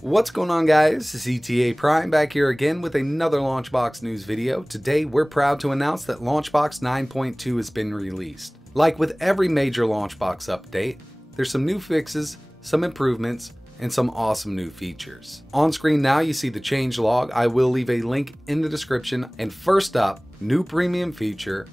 What's going on guys? It's ETA Prime back here again with another Launchbox news video. Today we're proud to announce that Launchbox 9.2 has been released. Like with every major Launchbox update, there's some new fixes, some improvements, and some awesome new features. On screen now you see the change log. I will leave a link in the description. And first up, new premium feature,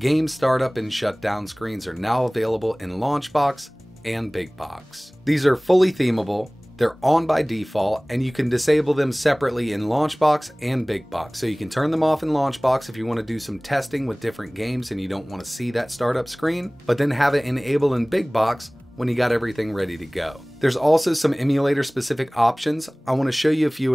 game startup and shutdown screens are now available in Launchbox and Big Box. These are fully themable, they're on by default and you can disable them separately in Launchbox and Big Box. So you can turn them off in Launchbox if you want to do some testing with different games and you don't want to see that startup screen, but then have it enabled in Big Box when you got everything ready to go. There's also some emulator specific options. I want to show you a few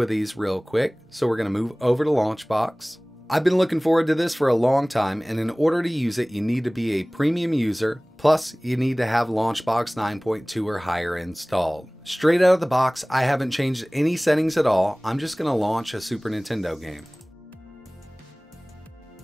of these real quick. So we're going to move over to Launchbox. I've been looking forward to this for a long time, and in order to use it, you need to be a premium user, plus you need to have Launchbox 9.2 or higher installed. Straight out of the box, I haven't changed any settings at all. I'm just going to launch a Super Nintendo game.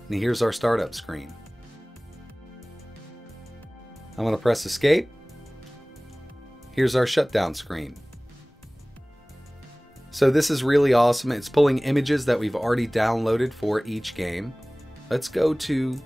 And here's our startup screen. I'm going to press escape. Here's our shutdown screen. So this is really awesome. It's pulling images that we've already downloaded for each game. Let's go to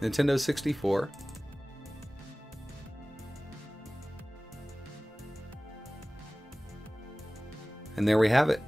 Nintendo 64. And there we have it.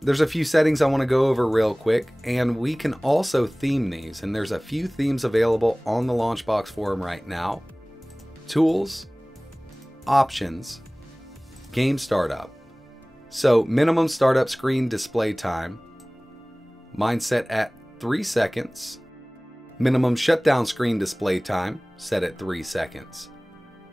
There's a few settings I want to go over real quick, and we can also theme these, and there's a few themes available on the Launchbox forum right now. Tools, options, game startup. So minimum startup screen display time, mine set at 3 seconds. Minimum shutdown screen display time set at 3 seconds.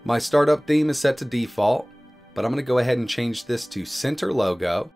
My startup theme is set to default, but I'm going to go ahead and change this to center logo.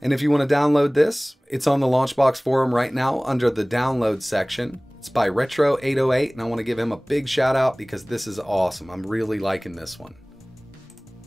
And if you want to download this, it's on the Launchbox forum right now under the download section. It's by Retro808, and I want to give him a big shout out because this is awesome. I'm really liking this one.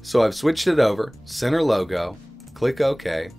So I've switched it over, center logo, click OK.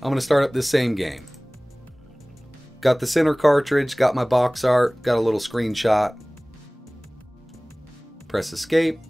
I'm going to start up the same game. Got the center cartridge, got my box art, got a little screenshot. Press escape.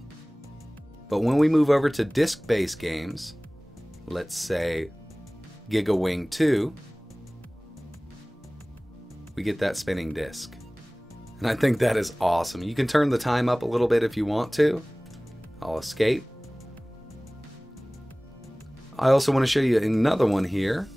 But when we move over to disc-based games, let's say GigaWing 2, we get that spinning disc. And I think that is awesome. You can turn the time up a little bit if you want to. I'll escape. I also want to show you another one here.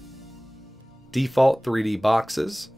Default 3D boxes.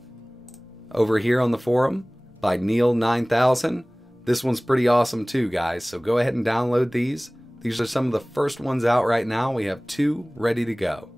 Over here on the forum by Neil9000. This one's pretty awesome too, guys. So go ahead and download these. These are some of the first ones out right now. We have two ready to go.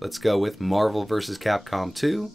Let's go with Marvel vs. Capcom 2.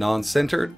Non-centered,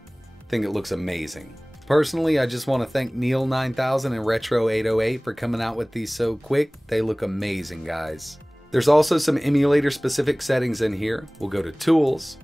think it looks amazing. Personally, I just want to thank Neil9000 and Retro808 for coming out with these so quick. They look amazing, guys. There's also some emulator specific settings in here. We'll go to Tools,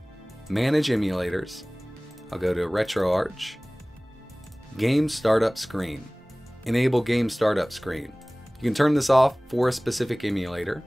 Manage Emulators. I'll go to RetroArch, Game Startup Screen. Enable Game Startup Screen. You can turn this off for a specific emulator.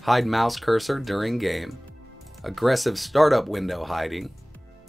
Hide mouse cursor during game. Aggressive startup window hiding.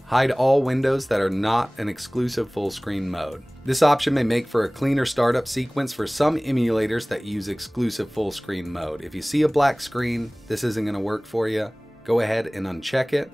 Hide all windows that are not an exclusive full screen mode. This option may make for a cleaner startup sequence for some emulators that use exclusive full screen mode. If you see a black screen, this isn't going to work for you. Go ahead and uncheck it.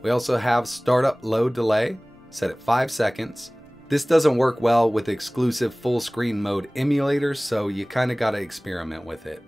We also have startup load delay set at 5 seconds. This doesn't work well with exclusive full screen mode emulators, so you kind of got to experiment with it.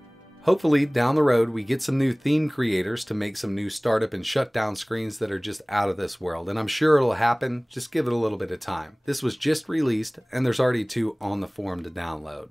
Hopefully, down the road, we get some new theme creators to make some new startup and shutdown screens that are just out of this world. And I'm sure it'll happen, just give it a little bit of time. This was just released, and there's already two on the forum to download.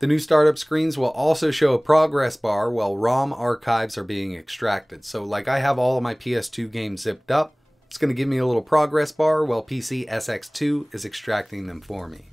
The new startup screens will also show a progress bar while ROM archives are being extracted. So like I have all of my PS2 games zipped up, it's going to give me a little progress bar while PCSX2 is extracting them for me.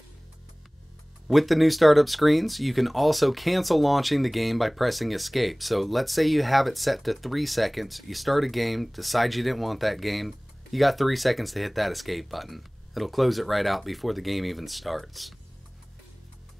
With the new startup screens, you can also cancel launching the game by pressing escape. So let's say you have it set to 3 seconds, you start a game, decide you didn't want that game, you got 3 seconds to hit that escape button. It'll close it right out before the game even starts.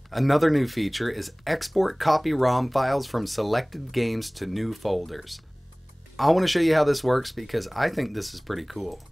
Another new feature is export copy ROM files from selected games to new folders. I want to show you how this works because I think this is pretty cool.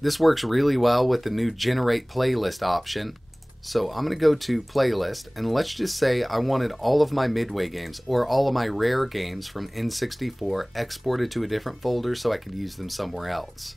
This works really well with the new generate playlist option. So I'm going to go to playlist and let's just say I wanted all of my Midway games or all of my rare games from N64 exported to a different folder so I could use them somewhere else.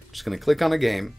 I'm just going to click on a game,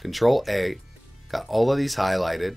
control A, got all of these highlighted,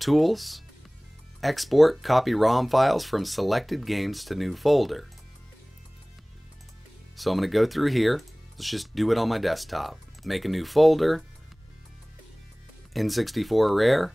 tools, export copy ROM files from selected games to new folder. So I'm going to go through here. Let's just do it on my desktop. Make a new folder. N64 Rare.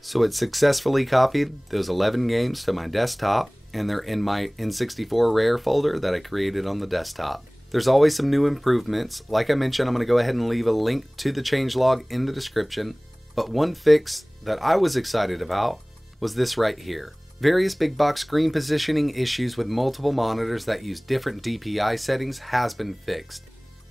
So it successfully copied those 11 games to my desktop and they're in my N64 Rare folder that I created on the desktop. There's always some new improvements. Like I mentioned, I'm going to go ahead and leave a link to the changelog in the description. But one fix that I was excited about was this right here. Various big box screen positioning issues with multiple monitors that use different DPI settings has been fixed.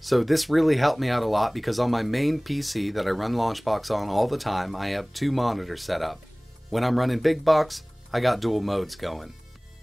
So this really helped me out a lot because on my main PC that I run Launchbox on all the time, I have two monitors set up. When I'm running big box, I got dual modes going.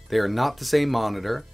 They are not the same monitor.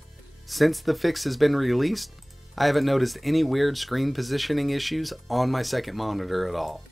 Since the fix has been released, I haven't noticed any weird screen positioning issues on my second monitor at all.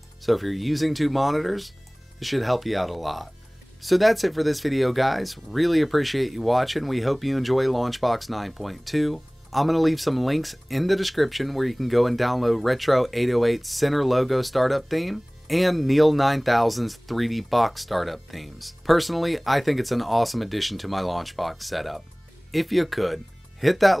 So if you're using two monitors, this should help you out a lot. So that's it for this video guys. Really appreciate you watching. We hope you enjoy Launchbox 9.2. I'm going to leave some links in the description where you can go and download Retro808 center logo startup theme and Neil9000's 3D box startup themes. Personally, I think it's an awesome addition to my Launchbox setup. If you could, hit that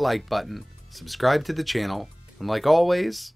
like button, subscribe to the channel, and like always,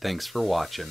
thanks for watching.